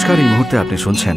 নমস্কার, এই মুহূর্তে আপনি শুনছেন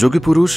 যোগী পুরুষ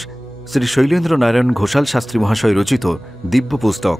শ্রী শৈলেন্দ্র নারায়ণ ঘোষাল শাস্ত্রী মহাশয় রচিত দিব্য পুস্তক,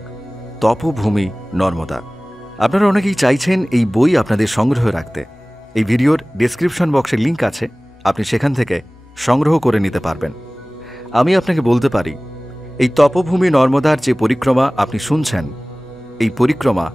তপভূমি নর্মদা। আপনারা অনেকেই চাইছেন এই বই আপনাদের সংগ্রহ রাখতে। এই ভিডিওর ডেসক্রিপশন বক্সের লিঙ্ক আছে, আপনি সেখান থেকে সংগ্রহ করে নিতে পারবেন। আমি আপনাকে বলতে পারি, এই তপভূমি নর্মদার যে পরিক্রমা আপনি শুনছেন, এই পরিক্রমা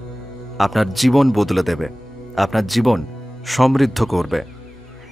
আপনার জীবন বদলে দেবে, আপনার জীবন সমৃদ্ধ করবে।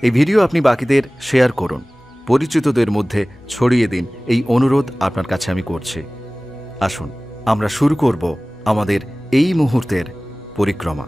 এই ভিডিও আপনি বাকিদের শেয়ার করুন। পরিচিতদের মধ্যে ছড়িয়ে দিন এই অনুরোধ আপনার কাছে আমি করছি। আসুন, আমরা শুরু করব আমাদের এই মুহূর্তের পরিক্রমা।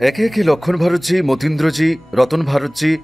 একে একে লক্ষণ ভারতজি, মতীন্দ্রজি, রতন ভারতজি,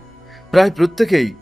প্রায় প্রত্যেকেই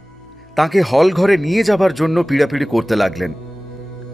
তাকে হল ঘরে নিয়ে যাবার জন্য পিড়াপিড়ি করতে লাগলেন।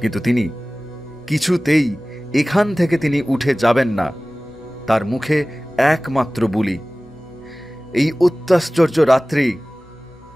কিন্তু তিনি কিছুতেই এখান থেকে তিনি উঠে যাবেন না। তার মুখে একমাত্র বুলি। এই অত্যাশ্চর্য রাত্রি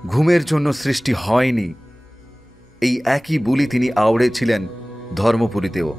ঘুমের জন্য সৃষ্টি হয়নি। এই একই বুলি তিনি আওড়েছিলেন ধর্মপুরীতেও।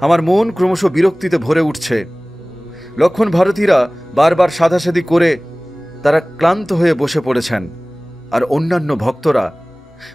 আমার মন ক্রমশ বিরক্তিতে ভরে উঠছে। লক্ষণ ভারতীরা বারবার সাধাসাধি করে তারা ক্লান্ত হয়ে বসে পড়েছেন। আর অন্যান্য ভক্তরা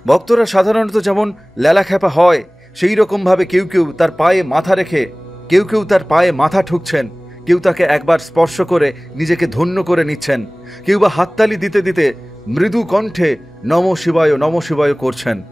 ভক্তরা সাধারণত যেমন লেলাখ্যাপা হয়, সেই রকমভাবে কেউ কেউ তার পায়ে মাথা রেখে, কেউ কেউ তার পায়ে মাথা ঠুকছেন। কেউ তাকে একবার স্পর্শ করে নিজেকে ধন্য করে নিচ্ছেন। কেউ বা হাততালি দিতে দিতে মৃদু কণ্ঠে নম শিবায় নম শিবায় করছেন।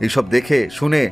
এইসব দেখে, শুনে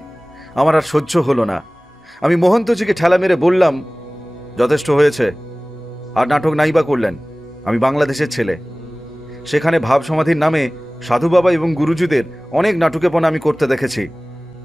আমার আর সহ্য হলো না। আমি মহন্তজিকে ঠেলা মেরে বললাম, যথেষ্ট হয়েছে। আর নাটক নাইবা করলেন। আমি বাংলাদেশের ছেলে। সেখানে ভাব সমাধির নামে সাধু বাবা এবং গুরুজিদের অনেক নাটকেপনা আমি করতে দেখেছি।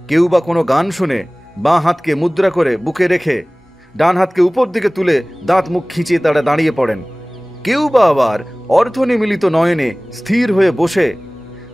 কেউ বা কোনো গান শুনে বাঁ হাতকে মুদ্রা করে বুকে রেখে ডান হাতকে উপর দিকে তুলে দাঁত মুখ খিঁচিয়ে তারা দাঁড়িয়ে পড়েন। কেউ বা আবার অর্ধনিমিলিত নয়নে স্থির হয়ে বসে।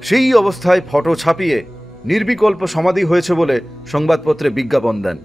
সেই অবস্থায় ফটো ছাপিয়ে নির্বিকল্প সমাধি হয়েছে বলে সংবাদপত্রে বিজ্ঞাপন দেন।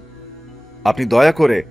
আপনি দয়া করে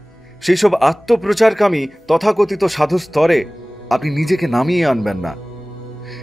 সেই সব আত্মপ্রচারকামী তথাকথিত সাধু স্তরে আপনি নিজেকে নামিয়ে আনবেন না।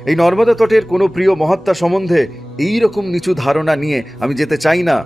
এই নর্মদা তটের কোনো প্রিয় মহাত্মা সম্বন্ধে এই রকম নিচু ধারণা নিয়ে আমি যেতে চাই না।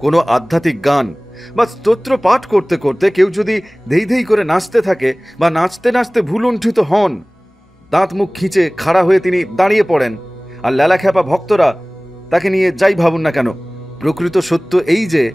কোনো আধ্যাত্মিক গান বা স্তোত্র পাঠ করতে করতে কেউ যদি ধেই ধেই করে নাচতে থাকে বা নাচতে নাচতে ভুলুণ্ঠিত হন, দাঁত মুখ খিঁচে খাড়া হয়ে তিনি দাঁড়িয়ে পড়েন। আর ল্যালাখ্যাপা ভক্তরা তাকে নিয়ে যাই ভাবুন না কেন? প্রকৃত সত্য এই যে,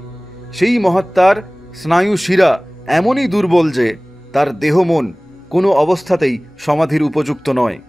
সেই মহাত্মার স্নায়ু শিরা এমনই দুর্বল যে, তার দেহ মন কোনো অবস্থাতেই সমাধির উপযুক্ত নয়।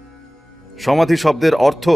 সমাধি শব্দের অর্থ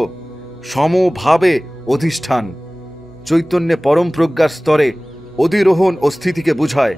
সমভাবে অধিষ্ঠান। চৈতন্যে পরম প্রজ্ঞার স্তরে অধিরোহণ ও স্থিতিকে বুঝায়,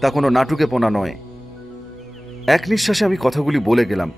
তা কোনো নাটুকে পোনা নয়। এক নিঃশ্বাসে আমি কথাগুলি বলে গেলাম,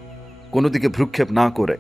কোনো দিকে ভ্রুক্ষেপ না করে।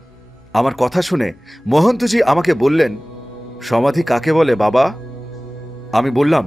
আমার কথা শুনে মহন্তজি আমাকে বললেন, সমাধি কাকে বলে, বাবা? আমি বললাম,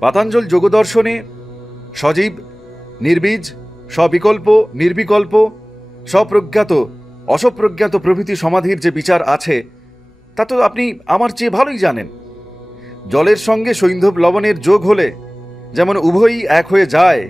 পাতাঞ্জল যোগদর্শনে সজীব, নির্বীজ সবিকল্প নির্বিকল্প, স্বপ্রজ্ঞাত, অসপ্রজ্ঞাত প্রভৃতি সমাধির যে বিচার আছে, তা তো আপনি আমার চেয়ে ভালোই জানেন। জলের সঙ্গে সৈন্ধব লবণের যোগ হলে যেমন উভয়ই এক হয়ে যায়,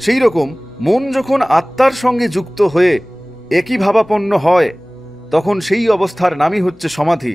সেই রকম মন যখন আত্মার সঙ্গে যুক্ত হয়ে একই ভাবাপন্ন হয়, তখন সেই অবস্থার নামই হচ্ছে সমাধি।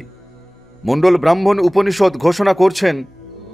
মণ্ডল ব্রাহ্মণ উপনিষদ ঘোষণা করছেন,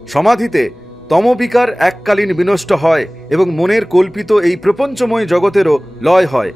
সমাধিতে তমবিকার এককালীন বিনষ্ট হয় এবং মনের কল্পিত এই প্রপঞ্চময় জগতেরও লয় হয়।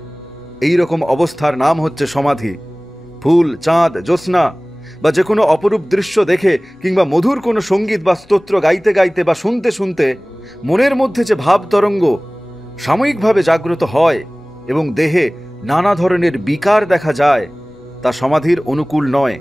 এই রকম অবস্থার নাম হচ্ছে সমাধি। ফুল, চাঁদ, জ্যোৎস্না বা যে কোনো অপরূপ দৃশ্য দেখে কিংবা মধুর কোনো সংগীত বা স্তোত্র গাইতে গাইতে বা শুনতে শুনতে মনের মধ্যে যে ভাব তরঙ্গ সাময়িকভাবে জাগ্রত হয় এবং দেহে নানা ধরনের বিকার দেখা যায়, তা সমাধির অনুকূল নয়,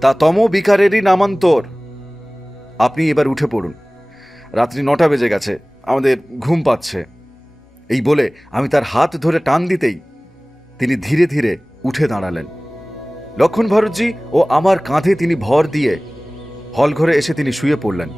তা তম বিকারেরই নামান্তর। আপনি এবার উঠে পড়ুন। রাত্রি নটা বেজে গেছে, আমাদের ঘুম পাচ্ছে। এই বলে আমি তার হাত ধরে টান দিতেই তিনি ধীরে ধীরে উঠে দাঁড়ালেন। লক্ষণ ভারতজি ও আমার কাঁধে তিনি ভর দিয়ে হলঘরে এসে তিনি শুয়ে পড়লেন।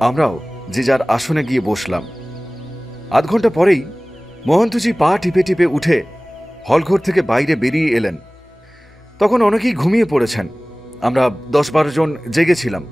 আমরাও যে যার আসনে গিয়ে বসলাম। আধ ঘণ্টা পরেই মহন্তজি পা টিপে টিপে উঠে হলঘর থেকে বাইরে বেরিয়ে এলেন। তখন অনেকেই ঘুমিয়ে পড়েছেন। আমরা দশ বারো জন জেগেছিলাম।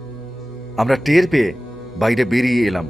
আমরা টের পেয়ে বাইরে বেরিয়ে এলাম।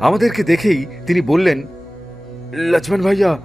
আমাদেরকে দেখেই তিনি বললেন, লক্ষ্মণ ভাইয়া,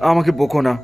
আমাকে বোকো না।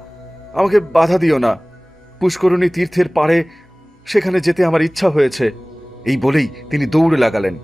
আমাকে বাধা দিও না। পুষ্করণী তীর্থের পাড়ে সেখানে যেতে আমার ইচ্ছা হয়েছে। এই বলেই তিনি দৌড়ে লাগালেন।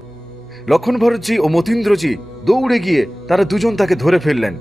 লক্ষণ ভরতজি ও মতীন্দ্রজি দৌড়ে গিয়ে তারা দুজন তাকে ধরে ফেললেন।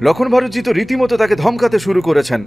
লক্ষণ ভরতজি তো রীতিমতো তাকে ধমকাতে শুরু করেছেন।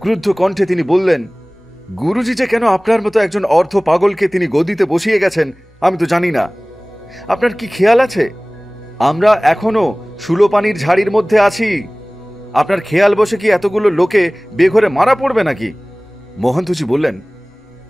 ক্রুদ্ধ কণ্ঠে তিনি বললেন, গুরুজি যে কেন আপনার মতো একজন অর্থ পাগলকে তিনি গদিতে বসিয়ে গেছেন, আমি তো জানি না। আপনার কি খেয়াল আছে? আমরা এখনও সুলোপানির ঝাড়ির মধ্যে আছি। আপনার খেয়াল বসে কি এতগুলো লোকে বেঘরে মারা পড়বে নাকি? মোহন্তজি বললেন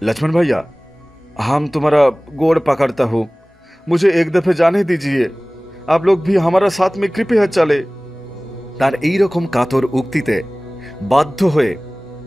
लक्ष्मण भैया हम तुम्हारा गोड़ पकड़ता हूँ मुझे एक दफे जाने दीजिए आप लोग भी हमारा साथ में कृपया चले তার এই রকম কাতর উক্তিতে বাধ্য হয়ে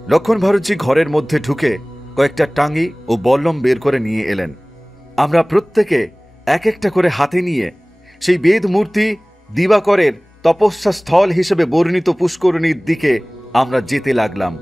লক্ষণ ভারতজি ঘরের মধ্যে ঢুকে কয়েকটা টাঙ্গি ও বল্লম বের করে নিয়ে এলেন আমরা প্রত্যেকে এক একটা করে হাতে নিয়ে সেই বেদ মূর্তি দিবাকরের তপস্যা স্থল হিসেবে বর্ণিত পুষ্করণীর দিকে আমরা যেতে লাগলাম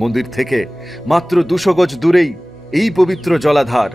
মন্দির থেকে মাত্র দুশো গজ দূরেই এই পবিত্র জলাধার।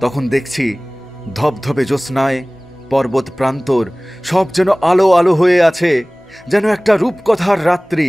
তখন দেখছি ধবধবে জ্যোৎস্নায় পর্বত প্রান্তর সব যেন আলো আলো হয়ে আছে, যেন একটা রূপকথার রাত্রি,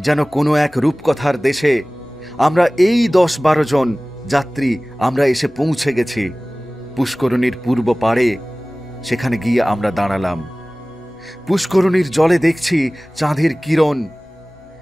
যেন কোনো এক রূপকথার দেশে আমরা এই দশ বারো জন যাত্রী আমরা এসে পৌঁছে গেছি। পুষ্করণীর পূর্ব পাড়ে সেখানে গিয়ে আমরা দাঁড়ালাম। পুষ্করণীর জলে দেখছি চাঁদের কিরণ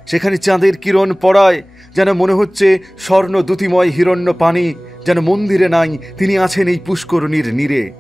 সেখানে চাঁদের কিরণ পড়ায়, যেন মনে হচ্ছে স্বর্ণ দ্যুতিময় হিরণ্য পানি, যেন মন্দিরে নাই, তিনি আছেন এই পুষ্করণীর নীরে।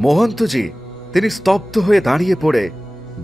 মহন্তজি তিনি স্তব্ধ হয়ে দাঁড়িয়ে পড়ে,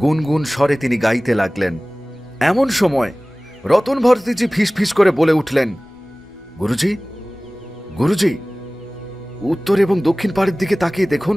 গুনগুন স্বরে তিনি গাইতে লাগলেন। এমন সময়, রতন ভারতীজি ফিস ফিস করে বলে উঠলেন, গুরুজি গুরুজি, উত্তর এবং দক্ষিণ পাড়ের দিকে তাকিয়ে দেখুন,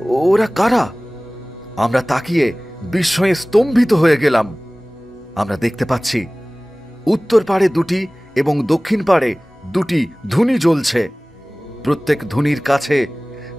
ওরা কারা? আমরা তাকিয়ে বিস্ময়ে স্তম্ভিত হয়ে গেলাম। আমরা দেখতে পাচ্ছি, উত্তর পাড়ে দুটি এবং দক্ষিণ পাড়ে দুটি ধুনি জ্বলছে। প্রত্যেক ধুনির কাছে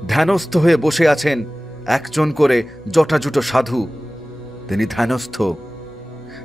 ধ্যানস্থ হয়ে বসে আছেন একজন করে জটাজুটো সাধু। তিনি ধ্যানস্থ।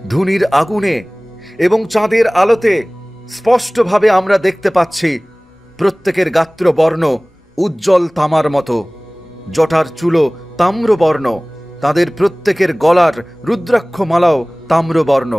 ধুনির আগুনে এবং চাঁদের আলোতে স্পষ্টভাবে আমরা দেখতে পাচ্ছি, প্রত্যেকের গাত্র বর্ণ উজ্জ্বল তামার মতো। জটার চুলো তাম্রবর্ণ। তাদের প্রত্যেকের গলার রুদ্রাক্ষ মালাও তাম্রবর্ণ।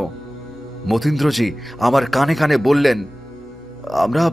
মতীন্দ্রজি আমার কানে কানে বললেন, আমরা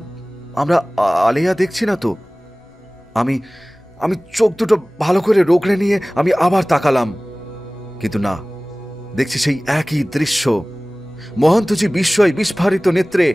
আমরা আলেয়া দেখছি না তো। আমি আমি চোখ দুটো ভালো করে রোগলে নিয়ে আমি আবার তাকালাম। কিন্তু না, দেখছি সেই একই দৃশ্য। মহন্তজি বিস্ময় বিস্ফারিত নেত্রে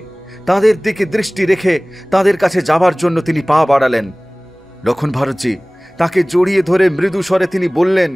তাদের দিকে দৃষ্টি রেখে তাদের কাছে যাবার জন্য তিনি পা বাড়ালেন। লক্ষণ ভারতজি তাকে জড়িয়ে ধরে মৃদু স্বরে তিনি বললেন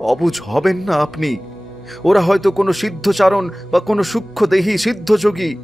অবুঝ হবেন না আপনি। ওরা হয়তো কোনো সিদ্ধচারণ বা কোনো সূক্ষ্মদেহী সিদ্ধযোগী।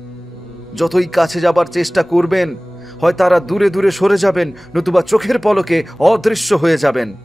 যতই কাছে যাবার চেষ্টা করবেন, হয় তারা দূরে দূরে সরে যাবেন, নতুবা চোখের পলকে অদৃশ্য হয়ে যাবেন।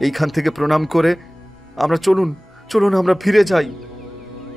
এইখান থেকে প্রণাম করে আমরা চলুন চলুন আমরা ফিরে যাই।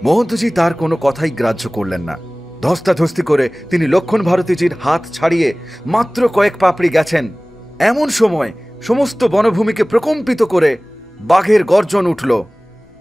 মহন্তজি তার কোনো কথাই গ্রাহ্য করলেন না। ধস্তাধস্তি করে তিনি লক্ষণ ভারতীজির হাত ছাড়িয়ে মাত্র কয়েক পাপড়ি গেছেন। এমন সময় সমস্ত বনভূমিকে প্রকম্পিত করে বাঘের গর্জন উঠল।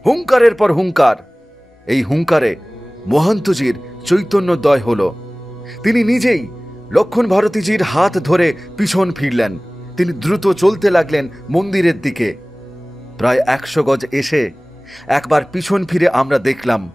হুঙ্কারের পর হুঙ্কার। এই হুঙ্কারে মহান্তজির চৈতন্যদয় হল। তিনি নিজেই লক্ষণ ভারতীজির হাত ধরে পিছন ফিরলেন। তিনি দ্রুত চলতে লাগলেন মন্দিরের দিকে। প্রায় একশো গজ এসে একবার পিছন ফিরে আমরা দেখলাম।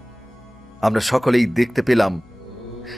আমরা সকলেই দেখতে পেলাম।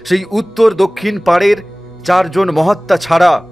সেই উত্তর দক্ষিণ পাড়ের চারজন মহাত্মা ছাড়া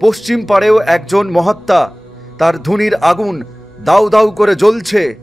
পশ্চিম পাড়েও একজন মহাত্মা, তার ধুনির আগুন দাউ দাউ করে জ্বলছে।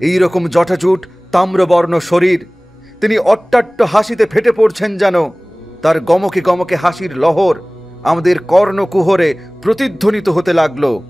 এই রকম জটাজুট, তাম্রবর্ণ শরীর। তিনি অট্টাট্ট হাসিতে ফেটে পড়ছেন যেন। তার গমকে গমকে হাসির লহর আমাদের কর্ণকুহরে প্রতিধ্বনিত হতে লাগল।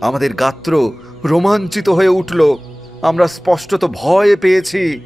আমাদের গাত্র রোমাঞ্চিত হয়ে উঠল। আমরা স্পষ্টত ভয় পেয়েছি।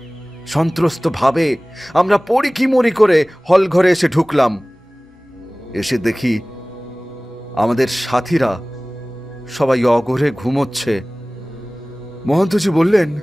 সন্ত্রস্ত ভাবে আমরা পড়ি কি মরি করে হলঘরে এসে ঢুকলাম। এসে দেখি আমাদের সাথীরা সবাই অগরে ঘুমোচ্ছে। মহন্তজি বললেন,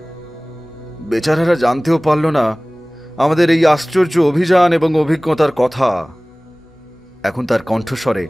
বেচারারা জানতেও পারল না, আমাদের এই আশ্চর্য অভিযান এবং অভিজ্ঞতার কথা। এখন তার কণ্ঠস্বরে,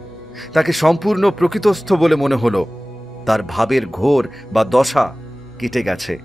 তাকে সম্পূর্ণ প্রকৃতস্থ বলে মনে হলো, তার ভাবের ঘোর বা দশা কেটে গেছে।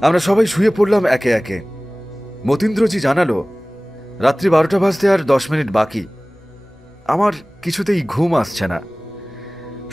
আমরা সবাই শুয়ে পড়লাম একে একে। মতীন্দ্রজি জানালো, রাত্রি বারোটা বাজতে আর দশ মিনিট বাকি। আমার কিছুতেই ঘুম আসছে না।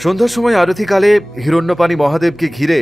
সন্ধ্যার সময় আরতিকালে হিরণ্যপাণি মহাদেবকে ঘিরে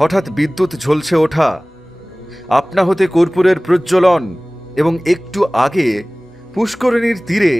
হঠাৎ বিদ্যুৎ ঝলসে ওঠা, আপনা হতে কর্পূরের প্রজ্বলন এবং একটু আগে পুষ্করিণীর তীরে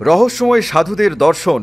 রহস্যময় সাধুদের দর্শন।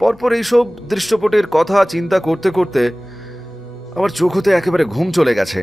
পরপর এইসব দৃশ্যপটের কথা চিন্তা করতে করতে আমার চোখ হতে একেবারে ঘুম চলে গেছে।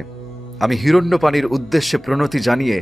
আমি হিরণ্যপাণির উদ্দেশ্যে প্রণতি জানিয়ে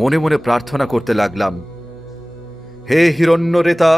মনে মনে প্রার্থনা করতে লাগলাম, হে হিরণ্যরেতা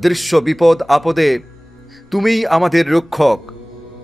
দৃশ্য বিপদ আপদে, তুমিই আমাদের রক্ষক।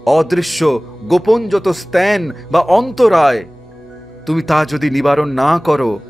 অদৃশ্য গোপন যত স্ত্যান বা অন্তরায়, তুমি তা যদি নিবারণ না করো,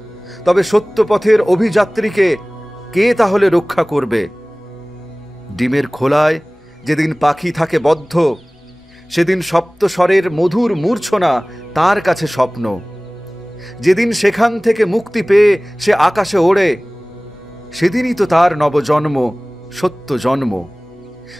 তবে সত্যপথের অভিযাত্রীকে কে তাহলে রক্ষা করবে? ডিমের খোলায় যেদিন পাখি থাকে বদ্ধ, সেদিন সপ্তস্বরের মধুর মূর্ছনা তার কাছে স্বপ্ন। যেদিন সেখান থেকে মুক্তি পেয়ে সে আকাশে ওড়ে, সেদিনই তো তার নবজন্ম। সত্য জন্ম।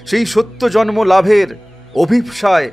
সেই সত্য জন্ম লাভের অভিপ্সায়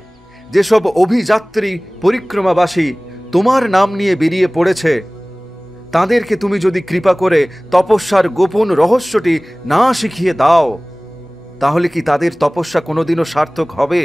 যেসব অভিযাত্রী পরিক্রমাবাসী তোমার নাম নিয়ে বেরিয়ে পড়েছে, তাদেরকে তুমি যদি কৃপা করে তপস্যার গোপন রহস্যটি না শিখিয়ে দাও, তাহলে কি তাদের তপস্যা কোনোদিনও সার্থক হবে?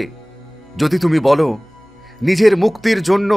যদি তুমি বলো, নিজের মুক্তির জন্য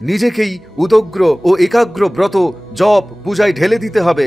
নিজেকেই উদগ্র ও একাগ্র ব্রত জপ পূজায় ঢেলে দিতে হবে,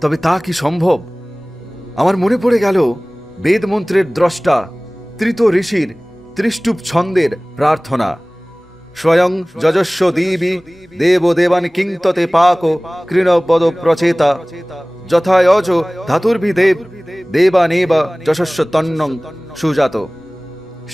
তবে তা কি সম্ভব? আমার মনে পড়ে গেল, বেদমন্ত্রের দ্রষ্টা, তৃত ঋষির ত্রিষ্টুপ ছন্দের প্রার্থনা। স্বয়ং যজস্ব দেবী, দেব দেবান কিংততে পাক কৃণপদ প্রচেতা। যথায়জ ধাতুর্ভি দেব দেবানেবা যশস্ব তন্নং সুজাত।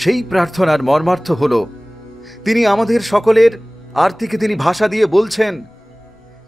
সেই প্রার্থনার মর্মার্থ হল, তিনি আমাদের সকলের আর্থিকে তিনি ভাষা দিয়ে বলছেন,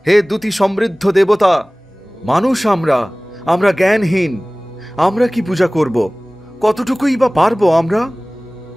হে দুতি সমৃদ্ধ দেবতা, মানুষ আমরা আমরা জ্ঞানহীন। আমরা কি পূজা করব? কতটুকুই বা পারব আমরা?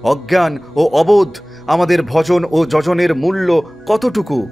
অজ্ঞান ও অবোধ আমাদের ভজন ও যজনের মূল্য কতটুকু?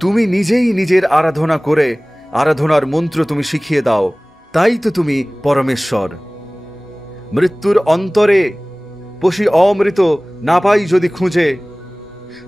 তুমি নিজেই নিজের আরাধনা করে আরাধনার মন্ত্র তুমি শিখিয়ে দাও। তাই তো তুমি পরমেশ্বর। মৃত্যুর অন্তরে পশি অমৃত না পাই যদি খুঁজে,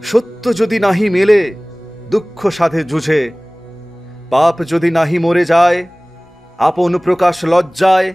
সত্য যদি নাহি মেলে, দুঃখ সাধে জুঝে পাপ যদি নাহি মরে যায় আপন প্রকাশ লজ্জায়,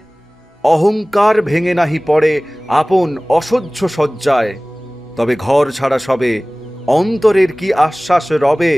অহংকার ভেঙে নাহি পড়ে, আপন অসহ্য সজ্জায় তবে ঘর ছাড়া সবে, অন্তরের কি আশ্বাস রবে,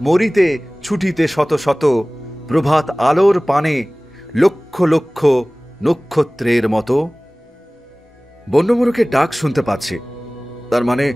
মরিতে, ছুটিতে শত শত, প্রভাত আলোর পানে, লক্ষ লক্ষ নক্ষত্রের মতো। বন্যমরুকে ডাক শুনতে পাচ্ছি, তার মানে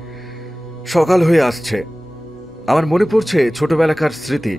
সকাল হয়ে আসছে। আমার মনে পড়ছে ছোটবেলাকার স্মৃতি,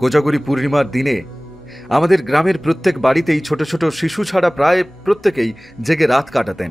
কোজাগরি পূর্ণিমার দিনে আমাদের গ্রামের প্রত্যেক বাড়িতেই ছোট ছোট শিশু ছাড়া প্রায় প্রত্যেকেই জেগে রাত কাটাতেন।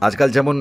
আজকাল যেমন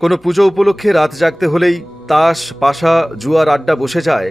কোনো পুজো উপলক্ষে রাত জাগতে হলেই তাস, পাশা, জুয়ার আড্ডা বসে যায়,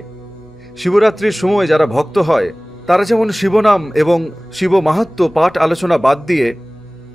শিবরাত্রির সময় যারা ভক্ত হয়, তারা যেমন শিবনাম এবং শিব মাহাত্ম পাঠ আলোচনা বাদ দিয়ে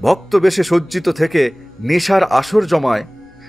ভক্ত বেশে সজ্জিত থেকে নেশার আসর জমায়,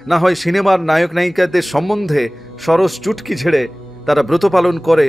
না হয় সিনেমার নায়ক নায়িকাদের সম্বন্ধে সরস চুটকি ঝেড়ে তারা ব্রত পালন করে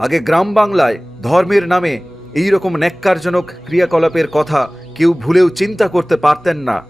আগে গ্রাম বাংলায় ধর্মের নামে এই রকম ন্যাক্কারজনক ক্রিয়াকলাপের কথা কেউ ভুলেও চিন্তা করতে পারতেন না।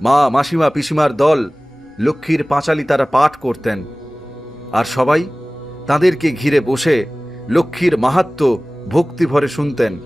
মা, মাসিমা, পিসিমার দল, লক্ষ্মীর পাঁচালি তারা পাঠ করতেন। আর সবাই তাদেরকে ঘিরে বসে লক্ষ্মীর মাহাত্ম ভক্তিভরে শুনতেন।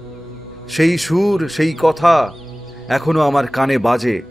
সেই সুর, সেই কথা এখনও আমার কানে বাজে।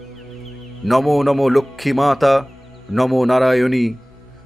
নম নম লক্ষ্মী মাতা, নম নারায়ণী।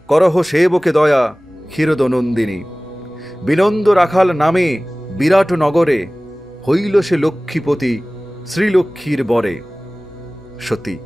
করহ সেবকে দয়া, ক্ষীরদনন্দিনী। বিনন্দ রাখাল নামে বিরাট নগরে হইল সে লক্ষ্মীপতি শ্রীলক্ষ্মীর বরে। সতী,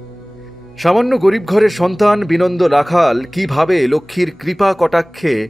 সামান্য গরিব ঘরের সন্তান বিনন্দ রাখাল কীভাবে লক্ষ্মীর কৃপা কটাক্ষে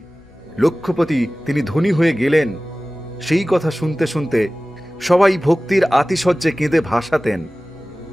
লক্ষ্যপতি তিনি ধনী হয়ে গেলেন, সেই কথা শুনতে শুনতে সবাই ভক্তির আতিশয্যে কেঁদে ভাসাতেন।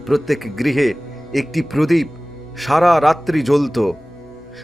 প্রত্যেক গৃহে একটি প্রদীপ সারা রাত্রি জ্বলত।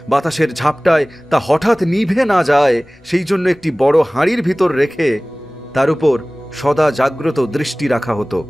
বাতাসের ঝাপটায় তা হঠাৎ নিভে না যায়, সেই জন্য একটি বড় হাঁড়ির ভিতর রেখে তার উপর সদা জাগ্রত দৃষ্টি রাখা হতো।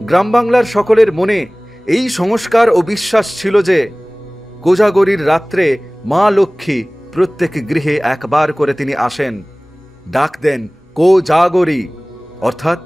গ্রাম বাংলার সকলের মনে এই সংস্কার ও বিশ্বাস ছিল যে কোজাগরির রাত্রে মা লক্ষ্মী প্রত্যেক গৃহে একবার করে তিনি আসেন। ডাক দেন, কো জাগরি। অর্থাৎ,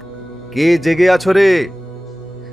কে জেগে আছো রে?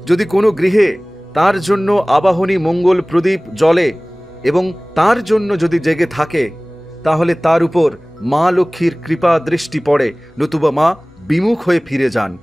যদি কোনো গৃহে তার জন্য আবাহনী মঙ্গল প্রদীপ জলে এবং তার জন্য যদি জেগে থাকে, তাহলে তার উপর মা লক্ষ্মীর কৃপা দৃষ্টি পড়ে, নতুবা মা বিমুখ হয়ে ফিরে যান।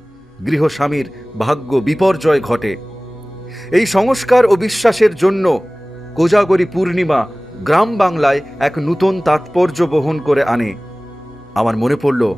গৃহস্বামীর ভাগ্য বিপর্যয় ঘটে। এই সংস্কার ও বিশ্বাসের জন্য কোজাগরি পূর্ণিমা গ্রাম বাংলায় এক নূতন তাৎপর্য বহন করে আনে। আমার মনে পড়ল,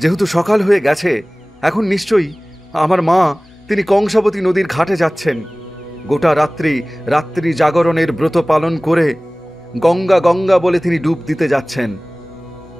যেহেতু সকাল হয়ে গেছে, এখন নিশ্চয়ই আমার মা, তিনি কংসাবতী নদীর ঘাটে যাচ্ছেন। গোটা রাত্রি রাত্রি জাগরণের ব্রত পালন করে গঙ্গা গঙ্গা বলে তিনি ডুব দিতে যাচ্ছেন।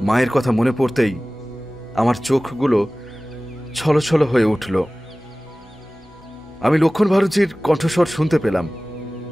মায়ের কথা মনে পড়তেই আমার চোখগুলো ছলছল হয়ে উঠল। আমি লক্ষণ ভারতীর কণ্ঠস্বর শুনতে পেলাম।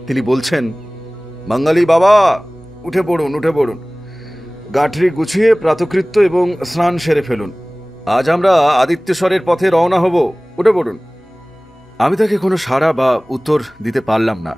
তিনি বলছেন বাঙালি বাবা, উঠে পড়ুন উঠে পড়ুন। গাঠরি গুছিয়ে প্রাতকৃত্য এবং স্নান সেরে ফেলুন। আজ আমরা আদিত্যস্বরের পথে রওনা হব। উঠে পড়ুন। আমি তাকে কোনো সাড়া বা উত্তর দিতে পারলাম না।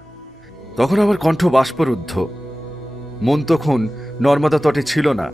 তখন আমার কণ্ঠ বাষ্পরুদ্ধ। মন তখন নর্মদা তটে ছিল না।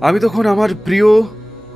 আমি তখন আমার প্রিয়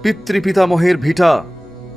পিতৃপিতামহের ভিটা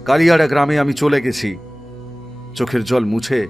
কালিয়াড়া গ্রামে আমি চলে গেছি। চোখের জল মুছে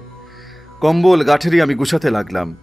কম্বল গাঠেরি আমি গুছাতে লাগলাম।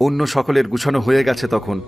অন্য সকলের গুছানো হয়ে গেছে তখন।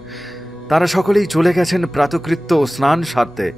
তারা সকলেই চলে গেছেন প্রাতকৃত্য ও স্নান সারতে।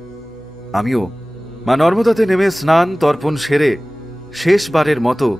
আমিও মা নর্মদাতে নেমে স্নান তর্পণ সেরে শেষবারের মতো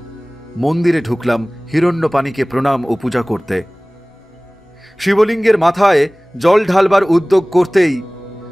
মন্দিরে ঢুকলাম হিরণ্য পানিকে প্রণাম ও পূজা করতে। শিবলিঙ্গের মাথায় জল ঢালবার উদ্যোগ করতেই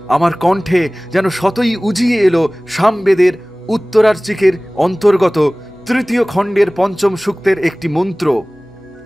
আমার কণ্ঠে যেন শতই উজিয়ে এলো সামবেদের উত্তরার্চিকের অন্তর্গত তৃতীয় খণ্ডের পঞ্চম সূক্তের একটি মন্ত্র।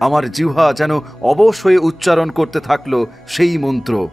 আমার জিহ্বা যেন অবশ হয়ে উচ্চারণ করতে থাকল সেই মন্ত্র।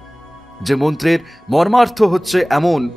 যে মন্ত্রের মর্মার্থ হচ্ছে এমন,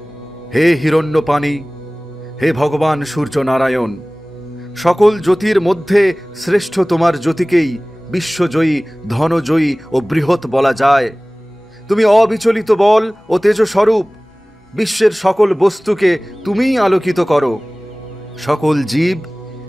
হে হিরণ্য পানি হে ভগবান সূর্য নারায়ণ সকল জ্যোতির মধ্যে শ্রেষ্ঠ তোমার জ্যোতিকেই বিশ্বজয়ী, ধনজয়ী ও বৃহৎ বলা যায়। তুমি অবিচলিত বল ও তেজস্বরূপ, বিশ্বের সকল বস্তুকে তুমিই আলোকিত করো। সকল জীব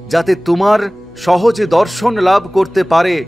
যাতে তোমার সহজে দর্শন লাভ করতে পারে,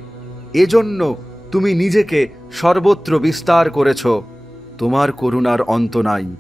এজন্য তুমি নিজেকে সর্বত্র বিস্তার করেছ। তোমার করুণার অন্ত নাই,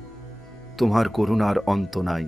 তোমার করুণার অন্ত নাই।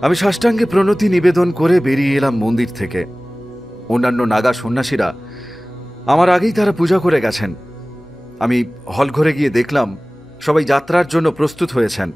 আমি সাষ্টাঙ্গে প্রণতি নিবেদন করে বেরিয়ে এলাম মন্দির থেকে। অন্যান্য নাগা সন্ন্যাসীরা আমার আগেই তারা পূজা করে গেছেন। আমি হল ঘরে গিয়ে দেখলাম, সবাই যাত্রার জন্য প্রস্তুত হয়েছেন।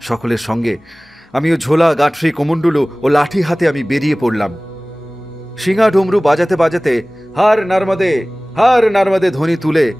সকলের সঙ্গে আমিও ঝোলা, গাঠরি, কোমণ্ডুলু ও লাঠি হাতে আমি বেরিয়ে পড়লাম। সিঙা ডুমরু বাজাতে বাজাতে, হার নার্মাদে হার নার্মাদে ধ্বনি তুলে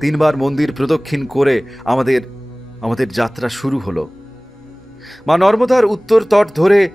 তিনবার মন্দির প্রদক্ষিণ করে আমাদের আমাদের যাত্রা শুরু হলো। মা নর্মদার উত্তর তট ধরে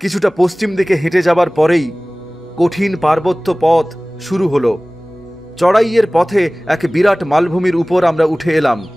কিছুটা পশ্চিম দিকে হেঁটে যাবার পরেই কঠিন পার্বত্য পথ শুরু হলো। চড়াইয়ের পথে এক বিরাট মালভূমির উপর আমরা উঠে এলাম।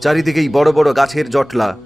চারিদিকেই বড় বড় গাছের জটলা।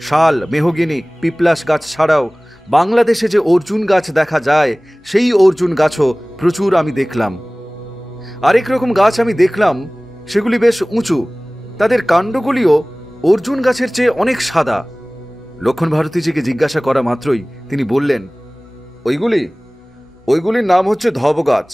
শাল, মেহগিনি পিপলাস গাছ ছাড়াও বাংলাদেশে যে অর্জুন গাছ দেখা যায়, সেই অর্জুন গাছও প্রচুর আমি দেখলাম। আরেক রকম গাছ আমি দেখলাম, সেগুলি বেশ উঁচু। তাদের কাণ্ডগুলিও অর্জুন গাছের চেয়ে অনেক সাদা। লক্ষণ ভারতীজিকে জিজ্ঞাসা করা মাত্রই তিনি বললেন, ওইগুলি? ওইগুলির নাম হচ্ছে ধব গাছ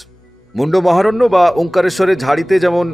মুন্ড মহারণ্য বা ওঙ্কারেশ্বরের ঝাড়িতে যেমন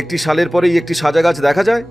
একটি সালের পরেই একটি সাজা গাছ দেখা যায়,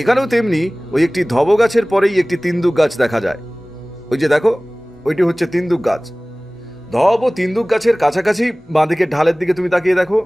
এখানেও তেমনি ওই একটি ধব গাছের পরেই একটি তিন্দুক গাছ দেখা যায়। ওই যে দেখো, ওইটি হচ্ছে তিন্দুক গাছ। ধব ও তিন্দুক গাছের কাছাকাছি বাঁদিকের ঢালের দিকে তুমি তাকিয়ে দেখো।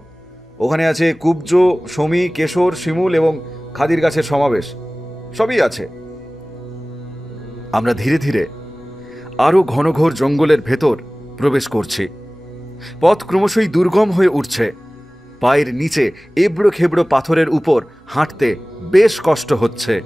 ওখানে আছে কুব্জ সমী কেশর, শিমুল এবং খাদির গাছের সমাবেশ। সবই আছে। আমরা ধীরে ধীরে আরও ঘনঘোর জঙ্গলের ভেতর প্রবেশ করছি। পথ ক্রমশই দুর্গম হয়ে উঠছে। পায়ের নিচে এবড়ো খেবড়ো পাথরের উপর হাঁটতে বেশ কষ্ট হচ্ছে।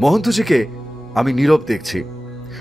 মহন্তজিকে আমি নীরব দেখছি।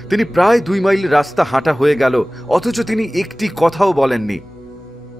তিনি প্রায় দুই মাইল রাস্তা হাঁটা হয়ে গেল, অথচ তিনি একটি কথাও বলেননি।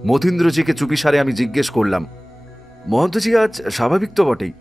মতীন্দ্রজিকে চুপিসারে আমি জিজ্ঞেস করলাম, মহন্তজি, আজ স্বাভাবিক তো বটেই?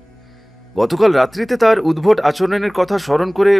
গতকাল রাত্রিতে তার উদ্ভট আচরণের কথা স্মরণ করে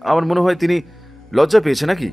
আমার মনে হয় তিনি লজ্জা পেয়েছে নাকি?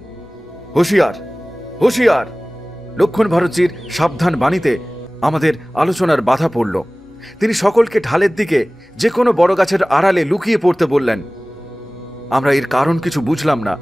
হুঁশিয়ার হুঁশিয়ার! লক্ষণ ভারতজির সাবধান বাণীতে আমাদের আলোচনার বাধা পড়ল। তিনি সকলকে ঢালের দিকে যে কোনো বড় গাছের আড়ালে লুকিয়ে পড়তে বললেন, আমরা এর কারণ কিছু বুঝলাম না।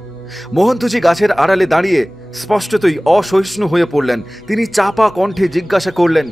মোহন্তজি গাছের আড়ালে দাঁড়িয়ে স্পষ্টতই অসহিষ্ণু হয়ে পড়লেন। তিনি চাপা কণ্ঠে জিজ্ঞাসা করলেন,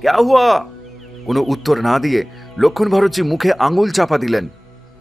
ক্যা হুয়া? কোনো উত্তর না দিয়ে লক্ষণ ভারতজি মুখে আঙুল চাপা দিলেন।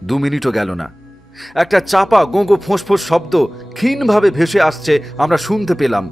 দু মিনিটও গেল না। একটা চাপা গোঁগো ফোঁস শব্দ ক্ষীণভাবে ভেসে আসছে, আমরা শুনতে পেলাম।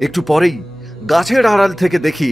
একটু পরেই গাছের আড়াল থেকে দেখি,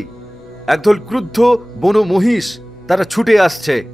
একদল ক্রুদ্ধ বন মহিষ তারা ছুটে আসছে।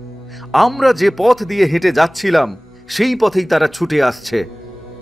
আমরা যে পথ দিয়ে হেঁটে যাচ্ছিলাম, সেই পথেই তারা ছুটে আসছে।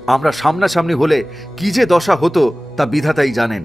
আমরা সামনাসামনি হলে কি যে দশা হতো তা বিধাতাই জানেন।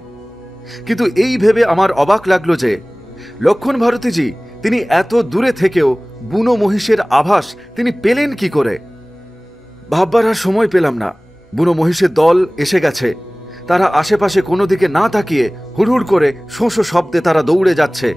কিন্তু এই ভেবে আমার অবাক লাগল যে লক্ষণ ভারতীজি তিনি এত দূরে থেকেও বুনো মহিষের আভাস তিনি পেলেন কি করে? ভাববার আর সময় পেলাম না। বুনো মহিষের দল এসে গেছে। তারা আশেপাশে কোনো দিকে না তাকিয়ে হুড়হুড় করে শোঁশো শব্দে তারা দৌড়ে যাচ্ছে।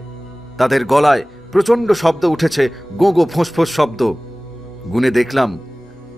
তাদের গলায় প্রচণ্ড শব্দ উঠেছে গোগো ফোঁসফোঁস শব্দ। গুনে দেখলাম,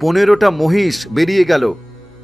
পনেরোটা মহিষ বেরিয়ে গেল।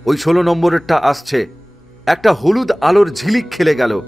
ওই ষোলো নম্বরেরটা আসছে। একটা হলুদ আলোর ঝিলিক খেলে গেল।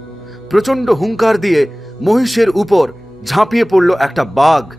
প্রচণ্ড হুঙ্কার দিয়ে মহিষের উপর ঝাঁপিয়ে পড়ল একটা বাঘ।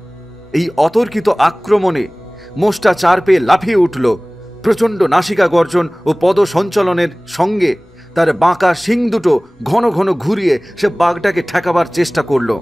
এই অতর্কিত আক্রমণে মোষটা চার পেয়ে লাফিয়ে উঠল। প্রচণ্ড নাসিকা গর্জন ও পদ সঞ্চালনের সঙ্গে তার বাঁকা শিং দুটো ঘন ঘন ঘুরিয়ে সে বাঘটাকে ঠেকাবার চেষ্টা করল।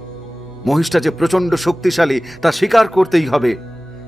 মহিষটা যে প্রচণ্ড শক্তিশালী তা স্বীকার করতেই হবে।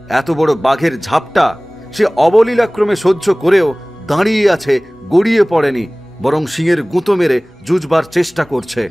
এত বড় বাঘের ঝাপটা সে অবলীলাক্রমে সহ্য করেও দাঁড়িয়ে আছে, গড়িয়ে পড়েনি, বরং সিংয়ের গুঁতো মেরে জুজবার চেষ্টা করছে।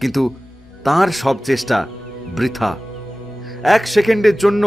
কিন্তু তার সব চেষ্টা বৃথা। এক সেকেন্ডের জন্য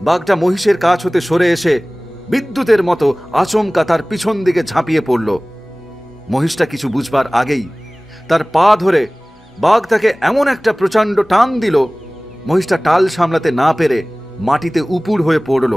বাঘটা মহিষের কাছ হতে সরে এসে বিদ্যুতের মতো আচমকা তার পিছন দিকে ঝাঁপিয়ে পড়ল। মহিষটা কিছু বুঝবার আগেই তার পা ধরে বাঘ তাকে এমন একটা প্রচণ্ড টান দিল, মহিষটা টাল সামলাতে না পেরে মাটিতে উপুর হয়ে পড়ল।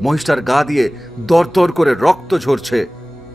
মহিষটার গা দিয়ে দরদর করে রক্ত ঝরছে।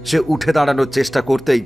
সে উঠে দাঁড়ানোর চেষ্টা করতেই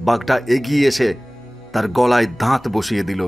বাঘটা এগিয়ে এসে তার গলায় দাঁত বসিয়ে দিল।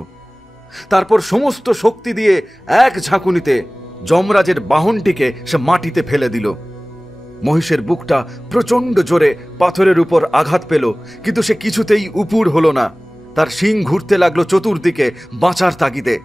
তারপর সমস্ত শক্তি দিয়ে এক ঝাঁকুনিতে যমরাজের বাহনটিকে সে মাটিতে ফেলে দিল। মহিষের বুকটা প্রচণ্ড জোরে পাথরের উপর আঘাত পেল, কিন্তু সে কিছুতেই উপুর হলো না। তার শিং ঘুরতে লাগল চতুর্দিকে বাঁচার তাগিদে।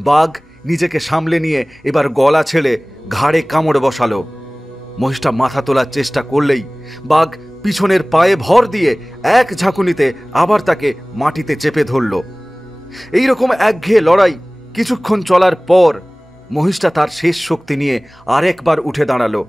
বাঘ নিজেকে সামলে নিয়ে এবার গলা ছেড়ে ঘাড়ে কামড় বসালো। মহিষটা মাথা তোলার চেষ্টা করলেই বাঘ পিছনের পায়ে ভর দিয়ে এক ঝাঁকুনিতে আবার তাকে মাটিতে চেপে ধরল। এইরকম একঘেয়ে লড়াই কিছুক্ষণ চলার পর মহিষটা তার শেষ শক্তি নিয়ে আরেকবার উঠে দাঁড়াল।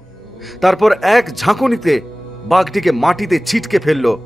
তারপর এক ঝাঁকুনিতে বাঘটিকে মাটিতে ছিটকে ফেলল।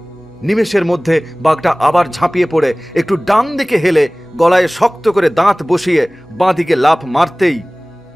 নিমেষের মধ্যে বাঘটা আবার ঝাঁপিয়ে পড়ে, একটু ডান দিকে হেলে গলায় শক্ত করে দাঁত বসিয়ে বাঁ দিকে লাফ মারতেই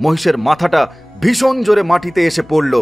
মহিষের মাথাটা ভীষণ জোরে মাটিতে এসে পড়ল।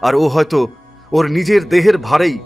আর ও হয়তো ওর নিজের দেহের ভারেই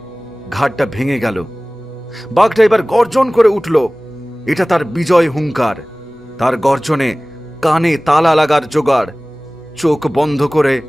ঘাটটা ভেঙে গেল। বাঘটা এবার গর্জন করে উঠল। এটা তার বিজয় হুঙ্কার। তার গর্জনে কানে তালা লাগার জোগাড়। চোখ বন্ধ করে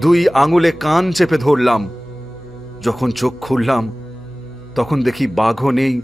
দুই আঙুলে কান চেপে ধরলাম। যখন চোখ খুললাম, তখন দেখি বাঘও নেই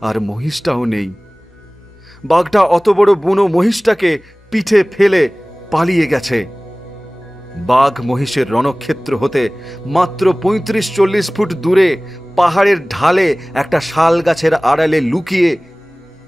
আর মহিষটাও নেই। বাঘটা অত বড় বুনো মহিষটাকে পিঠে ফেলে পালিয়ে গেছে। বাঘ মহিষের রণক্ষেত্র হতে মাত্র পঁয়ত্রিশ চল্লিশ ফুট দূরে পাহাড়ের ঢালে একটা শাল গাছের আড়ালে লুকিয়ে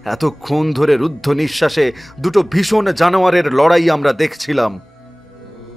এতক্ষণ ধরে রুদ্ধ নিঃশ্বাসে দুটো ভীষণ জানোয়ারের লড়াই আমরা দেখছিলাম।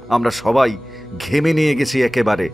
আমরা সবাই ঘেমে নিয়ে গেছি একেবারে।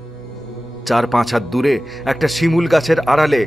চার পাঁচ হাত দূরে একটা শিমুল গাছের আড়ালে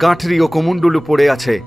গাঁঠরি ও কমুন্ডুলু পড়ে আছে।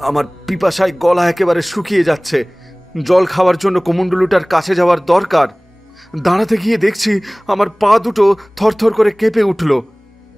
আমার পিপাসায় গলা একেবারে শুকিয়ে যাচ্ছে। জল খাওয়ার জন্য কমুন্ডুলুটার কাছে যাওয়ার দরকার। দাঁড়াতে গিয়ে দেখছি আমার পা দুটো থরথর করে কেঁপে উঠল।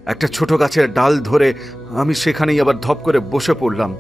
একটা ছোট গাছের ডাল ধরে আমি সেখানেই আবার ধপ করে বসে পড়লাম।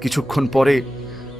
কিছুক্ষণ পরে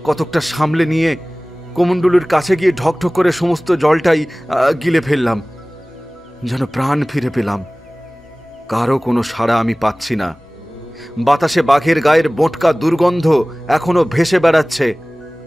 কতকটা সামলে নিয়ে কমণ্ডলুর কাছে গিয়ে ঢকঢক করে সমস্ত জলটাই গিলে ফেললাম। যেন প্রাণ ফিরে পেলাম। কারও কোনো সাড়া আমি পাচ্ছি না। বাতাসে বাঘের গায়ের বোটকা দুর্গন্ধ এখনও ভেসে বেড়াচ্ছে।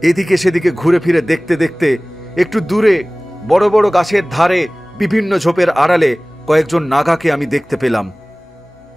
এদিকে সেদিকে ঘুরে ফিরে দেখতে দেখতে একটু দূরে বড় বড় গাছের ধারে বিভিন্ন ঝোপের আড়ালে কয়েকজন নাগাকে আমি দেখতে পেলাম।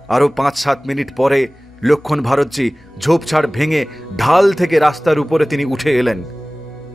আরও পাঁচ সাত মিনিট পরে লক্ষণ ভারতজি ঝোপঝাড় ভেঙে ঢাল থেকে রাস্তার উপরে তিনি উঠে এলেন।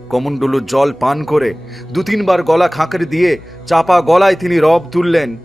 কমণ্ডলুর জল পান করে দু তিনবার গলা খাঁকড়ে দিয়ে চাপা গলায় তিনি রব তুললেন,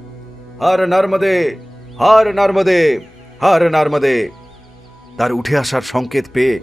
হার নার্মদে হার নার্মদে হার নার্মদে। তার উঠে আসার সংকেত পেয়ে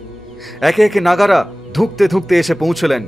একে একে নাগারা ধুঁকতে ধুঁকতে এসে পৌঁছলেন।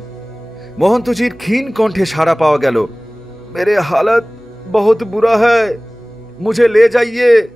মহন্তজির ক্ষীণ কণ্ঠে সাড়া পাওয়া গেল, মেরে হালত, বহুত বুড়া হ্যায়, মুঝে লে যাইয়ে।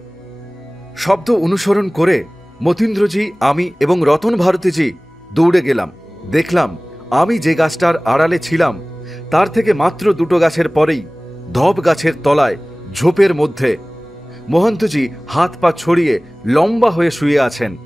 শব্দ অনুসরণ করে মতীন্দ্রজি আমি এবং রতন ভারতীজি দৌড়ে গেলাম। দেখলাম, আমি যে গাছটার আড়ালে ছিলাম, তার থেকে মাত্র দুটো গাছের পরেই ধপ গাছের তলায় ঝোপের মধ্যে। মহন্তজি হাত পা ছড়িয়ে লম্বা হয়ে শুয়ে আছেন।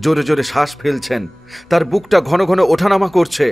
জোরে জোরে শ্বাস ফেলছেন। তার বুকটা ঘন ঘন ওঠানামা করছে।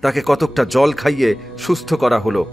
তাকে কতকটা জল খাইয়ে সুস্থ করা হলো।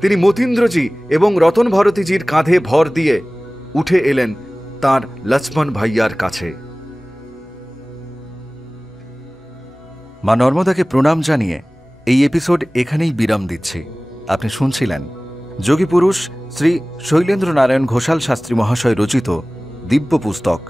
তিনি মতীন্দ্রজি এবং রতন ভারতীজির কাঁধে ভর দিয়ে উঠে এলেন তার লক্ষ্মণ ভাইয়ার কাছে। মা নর্মদাকে প্রণাম জানিয়ে এই এপিসোড এখানেই বিরাম দিচ্ছি। আপনি শুনছিলেন যোগী পুরুষ শ্রী শৈলেন্দ্র নারায়ণ ঘোষাল শাস্ত্রী মহাশয় রচিত দিব্য পুস্তক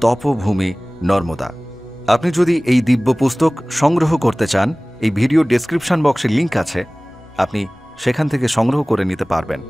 তপভূমি নর্মদা। আপনি যদি এই দিব্য পুস্তক সংগ্রহ করতে চান এই ভিডিও ডেসক্রিপশন বক্সে লিংক আছে। আপনি সেখান থেকে সংগ্রহ করে নিতে পারবেন।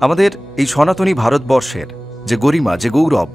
আমাদের এই সনাতনী ভারতবর্ষের যে গরিমা, যে গৌরব,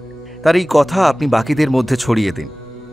তার এই কথা আপনি বাকিদের মধ্যে ছড়িয়ে দিন।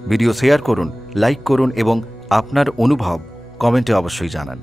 ভিডিও শেয়ার করুন লাইক করুন এবং আপনার অনুভব কমেন্টে অবশ্যই জানান।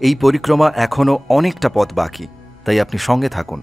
এই পরিক্রমা এখনও অনেকটা পথ বাকি, তাই আপনি সঙ্গে থাকুন।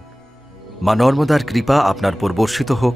মা নর্মদার কৃপা আপনার পর বর্ষিত হোক।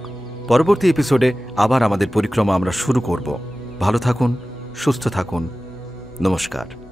পরবর্তী এপিসোডে আবার আমাদের পরিক্রমা আমরা শুরু করব। ভালো থাকুন, সুস্থ থাকুন। নমস্কার